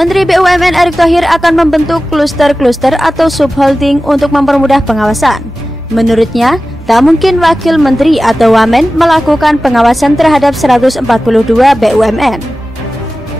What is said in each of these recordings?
Menteri BUMN Erick Thohir akan membentuk kluster-kluster atau subholding untuk mempermudah pengawasan. Menurutnya, tak mungkin Wakil Menteri atau Wamen melakukan pengawasan terhadap 142 BUMN.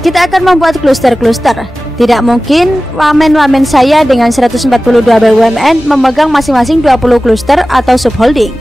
Kita akan membuat kluster-kluster. Tidak mungkin wamen-wamen saya dengan 142 BUMN memegang masing-masing 20 kluster atau subholding,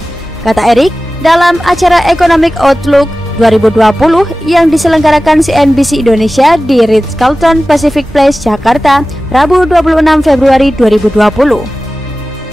kata Erick dalam acara Economic Outlook 2020 yang diselenggarakan CNBC Indonesia di Ritz-Carlton Pacific Place, Jakarta, Rabu 26 Februari 2020.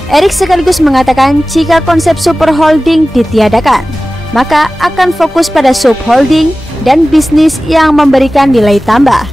Erik sekaligus mengatakan jika konsep super holding ditiadakan, maka akan fokus pada subholding dan bisnis yang memberikan nilai tambah.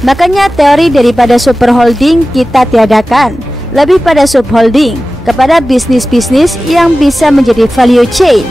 Makanya teori daripada super holding kita tiadakan, lebih pada subholding kepada bisnis-bisnis yang bisa menjadi value chain.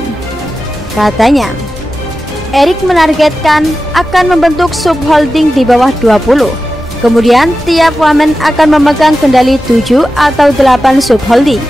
Katanya, Erik menargetkan akan membentuk subholding di bawah 20. Kemudian tiap wamen akan memegang kendali 7 atau 8 subholding.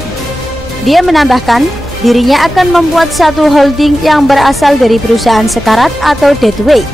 Dia menambahkan, dirinya akan membuat satu holding yang berasal dari perusahaan sekarat atau deadweight.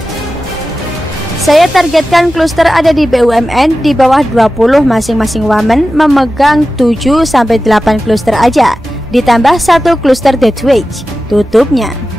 Saya targetkan kluster ada di BUMN di bawah 20 masing-masing wamen memegang 7 sampai 8 kluster aja, ditambah satu kluster deadweight. Tutupnya.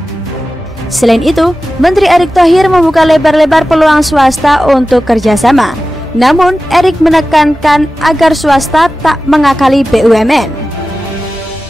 Selain itu, Menteri Erick Thohir membuka lebar-lebar peluang swasta untuk kerjasama. Namun, Erick menekankan agar swasta tak mengakali BUMN.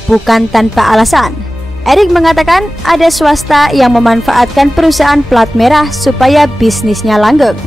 Bukan tanpa alasan, Erick mengatakan ada swasta yang memanfaatkan perusahaan plat merah supaya bisnisnya langgeng.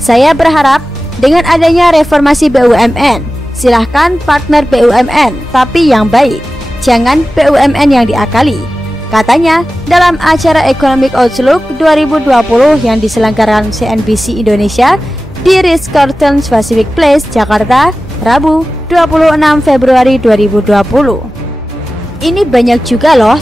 Saya berharap dengan adanya reformasi BUMN, silahkan partner BUMN tapi yang baik, jangan BUMN yang diakali. Katanya dalam acara Economic Outlook 2020 yang diselenggarakan CNBC Indonesia di Ritz-Carlton Pacific Place, Jakarta, Rabu 26 Februari 2020. Ini banyak juga loh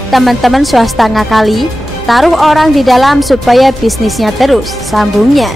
teman-teman swasta ngakali taruh orang di dalam supaya bisnisnya terus, sambungnya.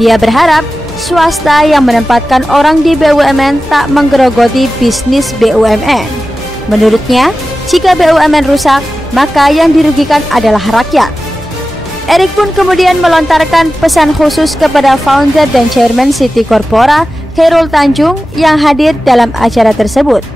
Dia berharap swasta yang menempatkan orang di BUMN tak menggerogoti bisnis BUMN. Menurutnya, jika BUMN rusak, maka yang dirugikan adalah rakyat. Erik pun kemudian melontarkan pesan khusus kepada founder dan chairman City Corpora, Khairul Tanjung yang hadir dalam acara tersebut.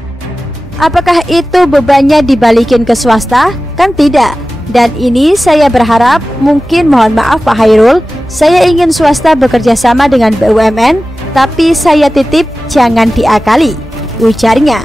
Apakah itu bebannya dibalikin ke swasta? Kan tidak. Dan ini saya berharap, mungkin mohon maaf Pak Hairul, saya ingin swasta bekerja sama dengan BUMN, tapi saya titip jangan diakali, ujarnya.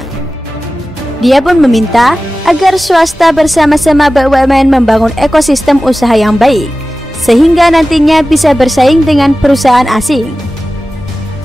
Dia pun meminta agar swasta bersama-sama BUMN membangun ekosistem usaha yang baik, sehingga nantinya bisa bersaing dengan perusahaan asing.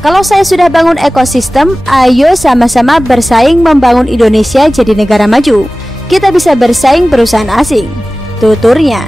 Kalau saya sudah bangun ekosistem, ayo sama-sama bersaing membangun Indonesia jadi negara maju. Kita bisa bersaing perusahaan asing. Tuturnya.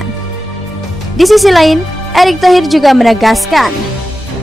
Di sisi lain, Erick Thohir juga menegaskan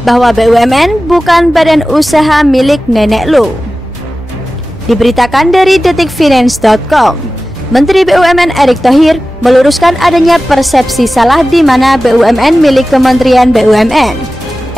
bahwa BUMN bukan badan usaha milik nenek lu. Diberitakan dari detikfinance.com, Menteri BUMN Erick Thohir meluruskan adanya persepsi salah di mana BUMN milik Kementerian BUMN.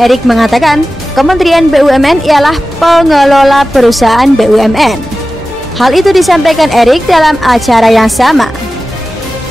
Erick mengatakan, Kementerian BUMN ialah pengelola perusahaan BUMN. Hal itu disampaikan Erick dalam acara yang sama.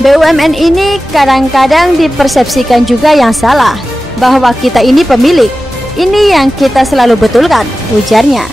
BUMN ini kadang-kadang dipersepsikan juga yang salah, bahwa kita ini pemilik. Ini yang kita selalu betulkan, ujarnya.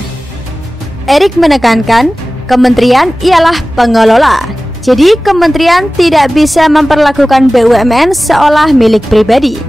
Erick menekankan, kementerian ialah pengelola. Jadi kementerian tidak bisa memperlakukan BUMN seolah milik pribadi.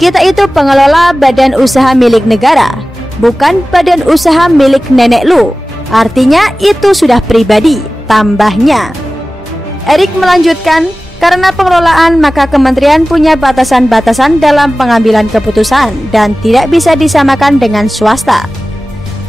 Kita itu pengelola badan usaha milik negara, bukan badan usaha milik nenek lu. Artinya itu sudah pribadi, tambahnya. Erick melanjutkan, karena pengelolaan maka kementerian punya batasan-batasan dalam pengambilan keputusan dan tidak bisa disamakan dengan swasta.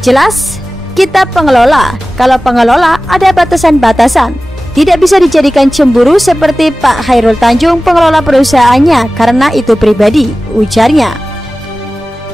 Jelas, kita pengelola. Kalau pengelola ada batasan-batasan. Tidak bisa dijadikan cemburu seperti Pak Hairul Tanjung pengelola perusahaannya karena itu pribadi, ujarnya.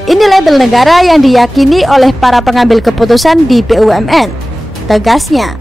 Ini label negara yang diyakini oleh para pengambil keputusan di BUMN, tegasnya.